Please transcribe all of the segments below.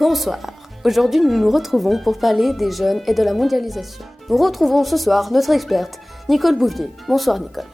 Bonsoir. Aujourd'hui, nous nous retrouvons pour parler des jeunes et de la mondialisation. Nous retrouvons ce soir notre experte, Nicole Bouvier. Bonsoir Nicole.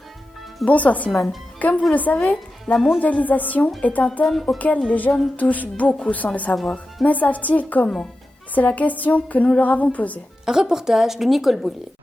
Bonsoir Simone. Comme vous le savez, la mondialisation est un thème auquel les jeunes touchent beaucoup sans le savoir. Mais savent-ils comment? C'est la question que nous leur avons posée. Un reportage de Nicole Bouvier.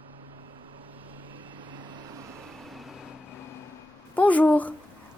Bonjour.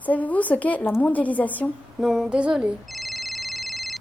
Savez-vous ce qu'est la mondialisation? Non, désolé.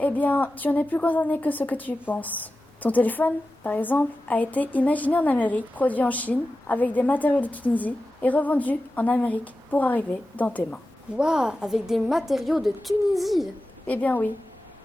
Eh bien, tu en es plus concerné que ce que tu penses. Ton téléphone, par exemple, a été imaginé en Amérique, produit en Chine, avec des matériaux de Tunisie, et revendu en Amérique pour arriver dans tes mains. Waouh, avec des matériaux de Tunisie Eh bien oui,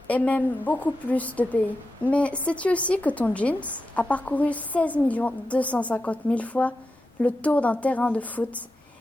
et même beaucoup plus de pays. Mais sais-tu aussi que ton jeans a parcouru 16 250 000 fois le tour d'un terrain de foot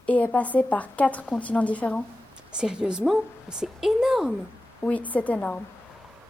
et est passé par quatre continents différents? Sérieusement? C'est énorme Oui, c'est énorme.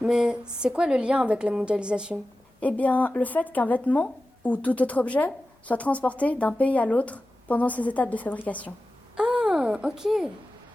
Mais c'est quoi le lien avec la mondialisation? Eh bien, le fait qu'un vêtement ou tout autre objet soit transporté d'un pays à l'autre pendant ses étapes de fabrication. Ah, ok.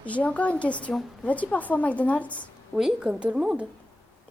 J'ai encore une question. Vas-tu parfois au McDonald's? Oui, comme tout le monde.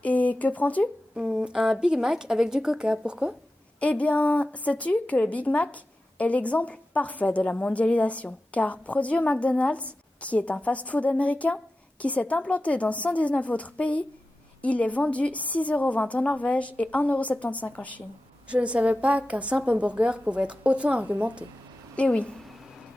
Et que prends-tu? Hmm, Un Big Mac avec du coca, pourquoi? Eh bien, sais-tu que le Big Mac est l'exemple parfait de la mondialisation? Car produit au McDonald's, qui est un fast-food américain, qui s'est implanté dans 119 autres pays, il est vendu 6,20€ en Norvège et 1,75€ en Chine. Je ne savais pas qu'un simple hamburger pouvait être autant argumenté. Et oui.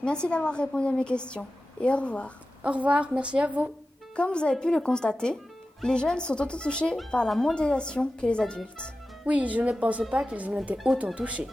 Merci d'avoir répondu à mes questions. Et au revoir. Au revoir, merci à vous. Comme vous avez pu le constater, les jeunes sont autant touchés par la mondialisation que les adultes. Oui, je ne pensais pas qu'ils en étaient autant touchés.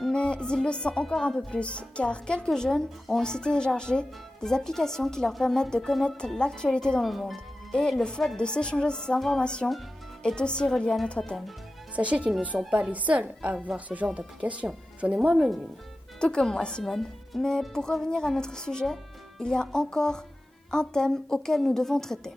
Mais ils le sont encore un peu plus, car quelques jeunes ont aussi téléchargé des applications qui leur permettent de connaître l'actualité dans le monde. Et le fait de s'échanger ces informations est aussi relié à notre thème. Sachez qu'ils ne sont pas les seuls à avoir ce genre d'application. J'en ai moi-même une. Tout comme moi, Simone. Mais pour revenir à notre sujet, il y a encore un thème auquel nous devons traiter.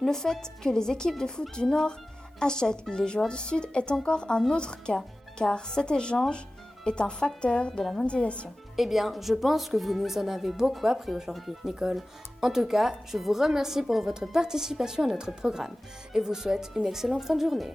Le fait que les équipes de foot du Nord achètent les joueurs du Sud est encore un autre cas, car cet échange est un facteur de la mondialisation. Eh bien, je pense que vous nous en avez beaucoup appris aujourd'hui, Nicole. En tout cas, je vous remercie pour votre participation à notre programme et vous souhaite une excellente fin de journée.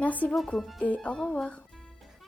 Merci beaucoup et au revoir.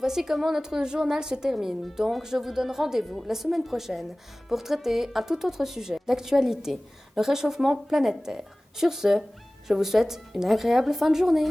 Voici comment notre journal se termine. Donc, je vous donne rendez-vous la semaine prochaine pour traiter un tout autre sujet d'actualité, le réchauffement planétaire. Sur ce, je vous souhaite une agréable fin de journée.